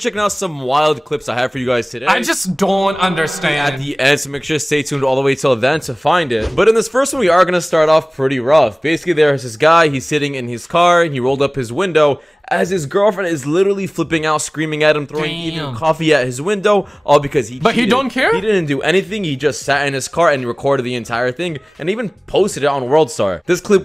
Checking out some wild clips I have for you guys today. I just don't understand. at the end, so make sure to stay tuned all the way till then to find it. But in this first one, we are gonna start off pretty rough. Basically, there's this guy, he's sitting in his car, and he rolled up his window as his girlfriend is literally flipping out, screaming at him, throwing even coffee at his window, all because he But he don't care? He didn't do anything, he just sat in his car and recorded the entire thing, and even posted it on WorldStar. This clip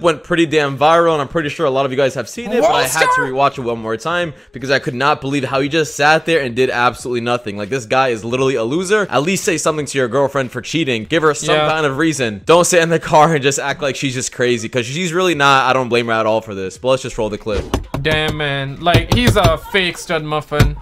went pretty damn viral, and I'm pretty sure a lot of you guys have seen it, but I had to rewatch it one more time because I could not believe how he just sat there and did absolutely nothing. Like this guy is literally a loser. At least say something to your girlfriend for cheating. Give her some Yeah. kind of reason. Don't sit in the car and just act like she's just crazy because she's really not. I don't blame her at all for this. But let's just roll the clip. Damn, man. Like, he's a fake stud muffin.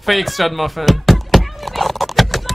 Fake stud muffin.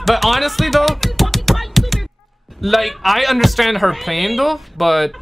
But honestly, though, like, I understand her pain, though, but...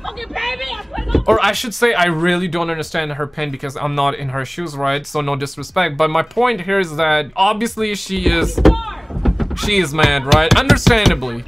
Or I should say, I really don't understand her pain because I'm not in her shoes, right? So no disrespect. But my point here is that, obviously, she is... She is mad, right? Understandably.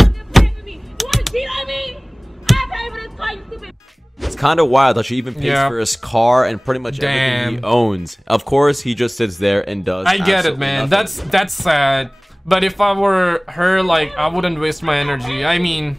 It's kind of wild that she even pays Yeah. for his car and pretty much everything he owns. Of course, he just sits there and does. I get it, man. nothing. That's that's sad. But if I were her, like, I wouldn't waste my energy. I mean,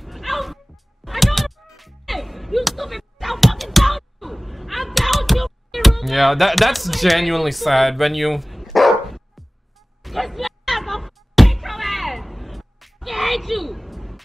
yeah, that that's genuinely sad when you.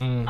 Mm.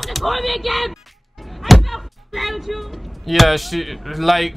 Yeah, she like.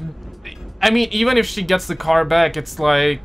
I mean, even if she gets the car back, it's like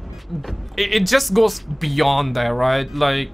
it, it just goes beyond that, right? Like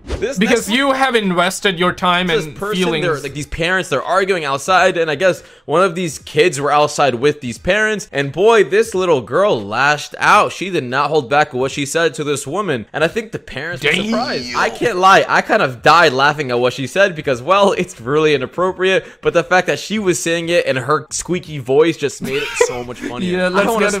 This because you have invested your time this and person, they're feelings. like these parents, they're arguing outside, and I guess one of these kids were outside with these parents, and boy, this little girl lashed out. She did not hold back what she said to this woman, and I think the parents were surprised. I can't lie, I kind of died laughing at what she said because, well, it's really inappropriate, but the fact that she was saying it and her squeaky voice just made it so much funnier. Yeah, I let's I don't want to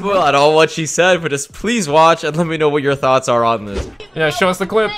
spoil at all what she said, but just please watch and let me know what your thoughts are on this. yeah, show us the clip.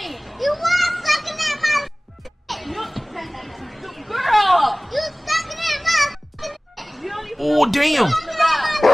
At my Oh damn!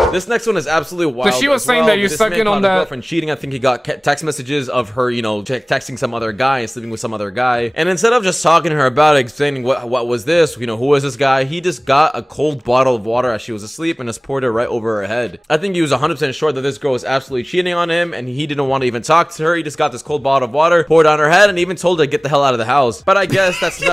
This next one is absolutely wild. she was as saying well. that you're This sucking on his that- girlfriend cheating. I think he got text messages of her, you know, texting some other guy and sleeping with some other guy. And instead of just talking to her about it, explaining what what was this, you know, who was this guy, he just got a cold bottle of water as she was asleep and just poured it right over her head. I think he was 100% sure that this girl was absolutely cheating on him, and he didn't want to even talk to her. He just got this cold bottle of water, poured on her head, and even told her to get the hell out of the house. But I guess that's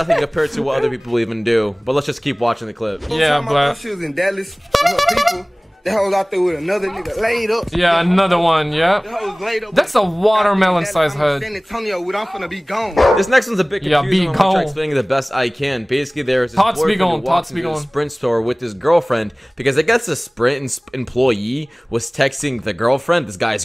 nothing compared to what other people even do. But let's just keep watching the clip. Yeah, Talking about black. She was in Dallas with her people. That hoe was out there with another nigga laid up. Yeah, another one. That Yeah. hoe was laid up. That's a watermelon-sized I'm in head. San Antonio, with I'm finna be gone. This next one's a bit Yeah, confusing. be I'm gonna try gone. explaining the best I can. Basically, there's this Tots be boyfriend who walks tots be into the gone. Sprint store with his girlfriend because I guess the Sprint employee was texting the girlfriend, this guy's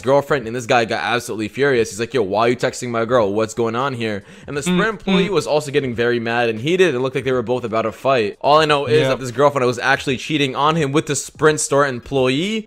girlfriend, and this guy got absolutely furious. He's like, "Yo, why are you texting my girl? What's going on here?" And the Mm, Sprint employee was also getting very mad and heated. It looked like they were both about to fight. All I know is Yep. that this girlfriend was actually cheating on him with the Sprint store employee,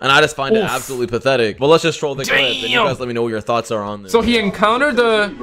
and I just find it absolutely pathetic. But let's just roll the clip, and you guys let me know what your thoughts are on this. So he encountered the.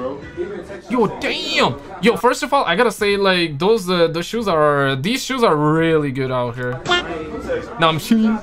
Yo, damn. Yo, first of all, I gotta say, like those uh, the shoes are these shoes are really good out here. No, I'm shooting.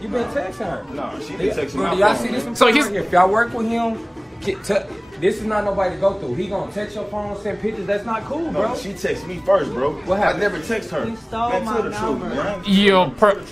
You been texting her. No, she been texting Bro, do y'all see this one? So he's- If y'all work with him, get te- this is not nobody to go through. He gonna text your phone, send pictures. That's not cool, bro. No, she texted me first, bro. What happened? I never text her. You stole Man, my tell the truth, number. Yo, per.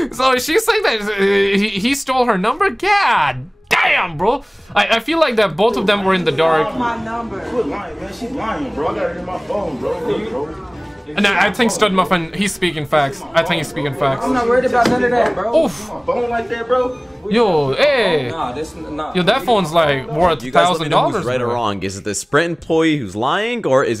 so she's saying that uh, he, he stole her number. God damn, bro. I, I feel like that both of them were in the dark. My number. Quit lying, man. She lying, bro. I got it in my phone, bro. Look, bro. And I, I think Stud Muffin, he's speaking facts. I think he's speaking facts. I'm not worried about none of that, bro. Oof. Phone like that, bro. Yo, hey. Nah, this nah. Yo, that phone's like worth You guys let me thousand know who's dollars. right or wrong. Is it the Sprint employee who's lying, or is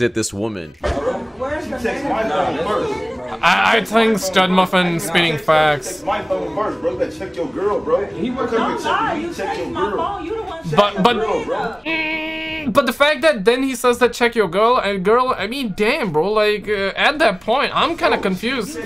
it this woman? Where's the Text my phone first. I, I think Stud Muffin spinning facts. My phone first, bro. You check your girl, bro. He work come I'm and sorry, check you you. Check your girl. You the one But changed but bro. Mm, but the fact that then he says that check your girl and girl, I mean, damn, bro. Like uh, at that point, I'm kind of confused.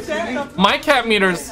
My cat meters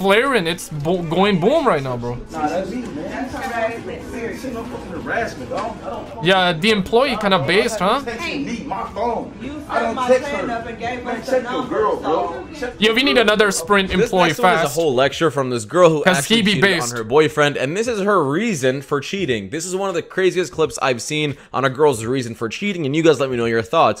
flaring. It's bo going boom right now, bro. Nah, that's me, man. That's no fucking harassment, dog. I don't Yeah, the employee kind of based, huh? texting my phone. You I don't my text her. up and gave Man, us the check your girl, bro. Yeah, we need another sprint This employee next one is a whole lecture from this girl who actually he be cheated based. on her boyfriend, and this is her reason for cheating. This is one of the craziest clips I've seen on a girl's reason for cheating, and you guys let me know your thoughts.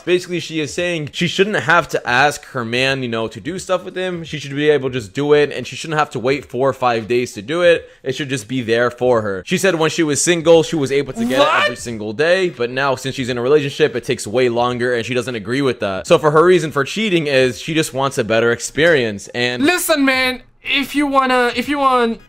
Basically, she is saying she shouldn't have to ask her man, you know, to do stuff with him. She should be able to just do it, and she shouldn't have to wait four or five days to do it. It should just be there for her. She said when she was single, she was able to get What? it every single day, but now since she's in a relationship, it takes way longer, and she doesn't agree with that. So for her reason for cheating is she just wants a better experience, and Listen, man, if you wanna, if you want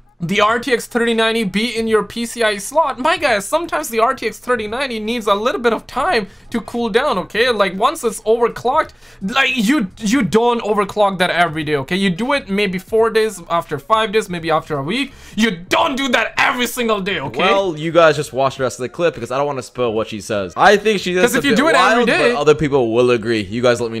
the RTX 3090 be in your PCI slot, my guys, sometimes the RTX 3090 needs a little bit of time to cool down, okay? Like once it's overclocked, like you you don't overclock that every day, okay? You do it maybe four days, after five days, maybe after a week. You don't do that every single day, okay? Well, you guys just watch the rest of the clip because I don't want to spoil what she says. I think she does 'Cause a if you do it wild, day- but other people will agree. You guys let me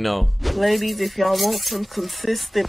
know. Ladies, if y'all want some consistent,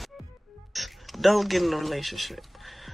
don't get in a relationship.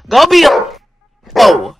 Go be a oh.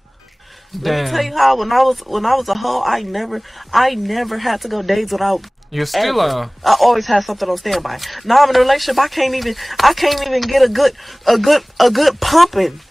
Let me tell you how when I was when I was a hoe, I never I never had to go days without you're still ever. a I always had something on standby. Now I'm in a relationship, I can't even I can't even get a good a good a good pumping.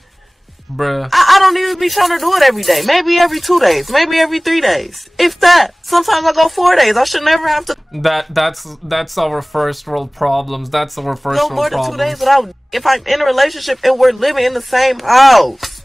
bruh. I, I don't even be trying to do it every day. Maybe every two days, maybe every three days. If that. Sometimes I go four days. I should never have to That that's that's our first world problems. That's our first world more than two problems. days without if I'm in a relationship and we're living in the same house.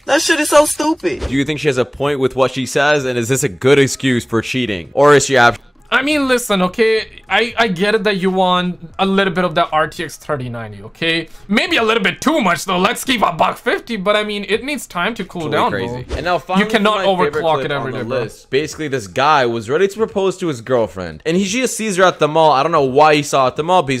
That shit is so stupid. Do you think she has a point with what she says, and is this a good excuse for cheating, or is she actually? I mean, listen, okay, I, I get it that you want a little bit of that RTX 3090, okay? Maybe a little bit too much though. Let's keep a buck 50, but I mean, it needs time to cool down, crazy. bro. And now finally, you cannot for my favorite overclock it every on day, the bro. Basically, this guy was ready to propose to his girlfriend, and he just sees her at the mall. I don't know why he saw her at the mall, but he's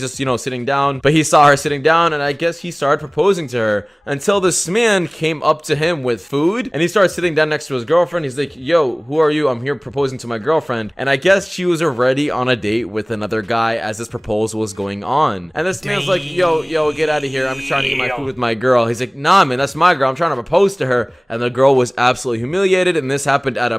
just you know sitting down. But he saw her sitting down, and I guess he started proposing to her until this man came up to him with food, and he started sitting down next to his girlfriend. He's like, "Yo, who are you? I'm here proposing to my girlfriend." And I guess she was already on a date with another guy as this proposal was going on. And this man's like, "Yo, yo, get out of here! I'm just trying to get my food with my girl." He's like, "Nah, man, that's my girl. I'm trying to propose to her." And the girl was absolutely humiliated. And this happened at a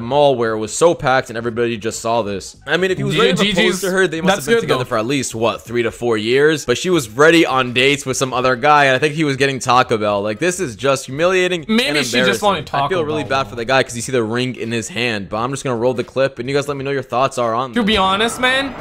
mall where it was so packed, and everybody just saw this. I mean, if he was ready to propose to her, they must have been together for at least what three to four years. But she was ready on dates with some other guy, and I think he was getting Taco Bell. Like this is just humiliating. Maybe and she just wanted I feel really bad for the guy because you see the ring in his hand. But I'm just gonna roll the clip, and you guys let me know your thoughts are on. To this. be honest, man,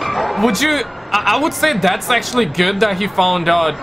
would you? I, I would say that's actually good that he found out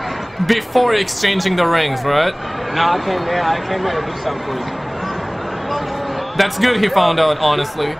before exchanging the rings, right? No, I came here. I came here to do something for you. That's good he found out, honestly.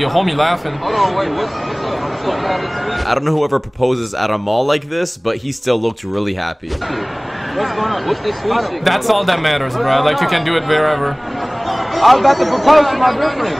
Yo, homie laughing. Hold on, wait. What's, what's up? What's up? All this sweet- I don't know whoever proposes at a mall like this, but he still looked really happy. What's going on? What's this sweet? That's all that matters, bro. Like you can do it wherever. I was about to propose to my girlfriend.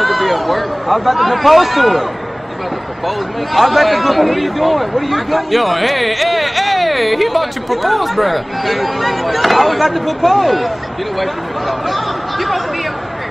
Supposed to be at work. I was about to propose to her. You about to propose, man? I was about to propose. What are you doing? What are you doing? Yo, hey, hey, hey! He about to propose, bro. I was about to propose. Get away from me, dog. You supposed to be at work.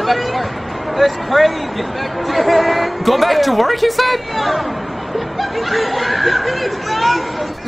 Go back to work. That's crazy. Get back to work. Go back to work, he said?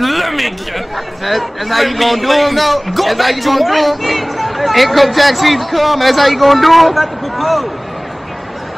Let me get. That's how you gonna do them, though. Go That's how back you to gonna work. do them. Income tax season come. That's how you gonna do him? I'm about to propose.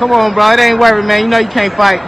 Come on, bro. It ain't worried, man. You know you can't fight.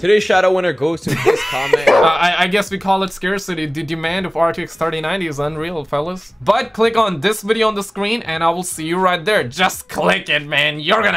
Today's shadow winner goes to this comment. Uh, I, I guess we call it scarcity. The demand of RTX 3090 is unreal, fellas. But click on this video on the screen and I will see you right there. Just click it, man. You're gonna